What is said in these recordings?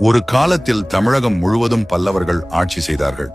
ஒரு காலத்தில் தமிழகம் முழுவதும் பல்லவர்கள் ஆட்சி செய்தார்கள்.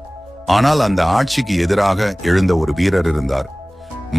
ஆனால் அந்த ஆட்சிக்கு எதிராக எழுந்த ஒரு வீரர் இருந்தார்.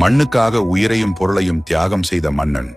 மண்ணுக்காக உயிரையும் பொருளையும் தியாகம் செய்த மன்னன்.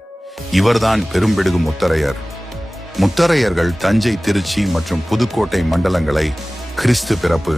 இவர்தான் பெரும்பிடுகு முத்தரையர். முத்தரையர்கள் தஞ்சை திருச்சி மற்றும் புதுக்கோட்டை மண்டலங்களை கிறிஸ்து பிறப்பு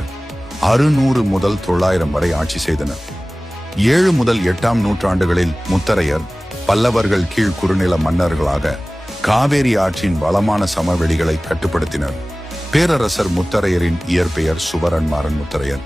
அறுநூறு முதல் தொள்ளாயிரம் வரை ஆட்சி செய்தனர். ஏழு முதல் எட்டாம் நூற்றாண்டுகளில் முத்தரையர் பல்லவர்கள் கீழ் குறுநில மன்னர்களாக காவேரி ஆற்றின் வளமான சமவெளிகளை கட்டுப்படுத்தினர். பேரரசர் முத்தரையரின் இயற்பெயர் சுவரன்மாறன் முத்தரையர்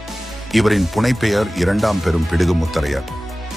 இவரின் புனைப்பெயர் இரண்டாம் பெரும் பிடுகு முத்தரையர்.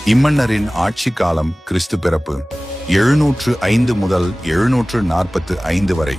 இம்மன்னரின் ஆட்சி காலம் கிறிஸ்து பிறப்பு. எழுநூற்று ஐந்து முதல் எழுநூற்று நாற்பத்து ஐந்து வரை.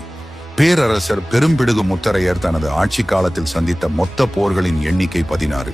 பேரரசர் பெரும்பிடுகு முத்தரையர் தனது ஆட்சி காலத்தில் சந்தித்த மொத்த போர்களின் எண்ணிக்கை பதினாறு.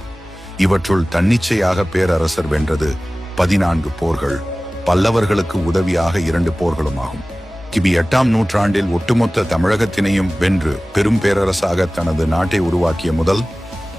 இவற்றுள் தன்னிச்சையாக பேரரசர் வென்றது பதினான்கு போர்கள். பல்லவர்களுக்கு உதவியாக இரண்டு போர்களும் ஆகும் கிபி எட்டாம் நூற்றாண்டில் ஒட்டுமொத்த தமிழகத்தினையும் வென்று பெரும் பேரரசாக தனது நாட்டை உருவாக்கிய முதல்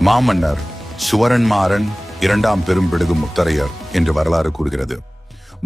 மாமன்னர் சுவரன்மாறன் இரண்டாம் பெரும்பிடுகு முத்தரையர் என்று வரலாறு கூறுகிறது.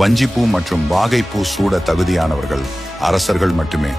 வஞ்சிப்பூ மற்றும் வாகைப்பூ சூட தகுதியானவர்கள் அரசர்கள் மட்டுமே.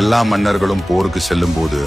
எல்லா மன்னர்களும் போருக்கு செல்லும் போது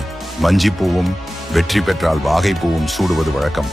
வஞ்சிப்பூவும் வெற்றி பெற்றால் வாகைப்பூவும் சூடுவது வழக்கம்.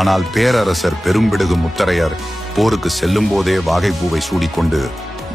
ஆனால் பேரரசர் பெரும்பிடுகு முத்தரையர் போருக்கு செல்லும் போதே வாகைப்பூவை சூடிக்கொண்டு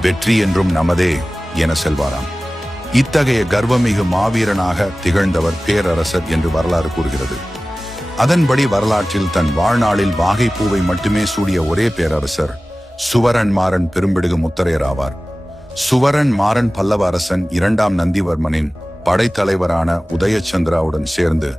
வெற்றி என்றும் நமதே என செல்வாராம். இத்தகைய கர்வமிகு மாவீரனாக திகழ்ந்தவர் பேரரசர் என்று வரலாறு கூறுகிறது. அதன்படி வரலாற்றில் தன் வாழ்நாளில் வாகைப்பூவை மட்டுமே சூடிய ஒரே பேரரசர் சுவரன் மாறன் பெரும்பிடுகு முத்தரையர் ஆவார். சுவரன் மாறன் பல்லவ அரசன் இரண்டாம் நந்திவர்மனின் படைத்தலைவரான உதயச்சந்திராவுடன் சேர்ந்து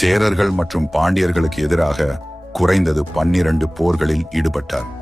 சேரர்கள் மற்றும் பாண்டியர்களுக்கு எதிராக குறைந்தது பன்னிரண்டு போர்களில் ஈடுபட்டார்.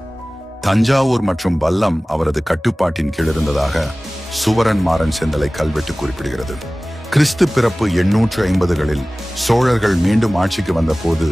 தஞ்சாவூர் மற்றும் வல்லம் அவரது கட்டுப்பாட்டின் கீழ் இருந்ததாக சுவரன் மாறன் செந்தலை கல்வெட்டு குறிப்பிடுகிறது. கிறிஸ்து பிறப்பு எண்ணூற்று ஐம்பதுகளில் சோழர்கள் மீண்டும் ஆட்சிக்கு வந்தபோது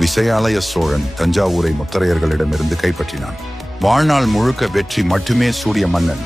விசயாலய சோழன் தஞ்சாவூரை முத்தரையர்களிடமிருந்து கைப்பற்றினான். வாழ்நாள் முழுக்க வெற்றி மட்டுமே சூரிய மன்னன்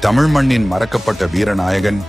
தமிழ் மண்ணின் மறக்கப்பட்ட வீரநாயகன்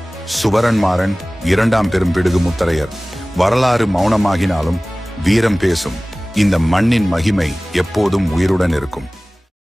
சுவரன்மாறன் இரண்டாம் பெரும்பிடுகு முத்தரையர் வரலாறு மௌனமாகினாலும் வீரம் பேசும். இந்த மண்ணின் மகிமை எப்போதும் உயிருடன் இருக்கும்.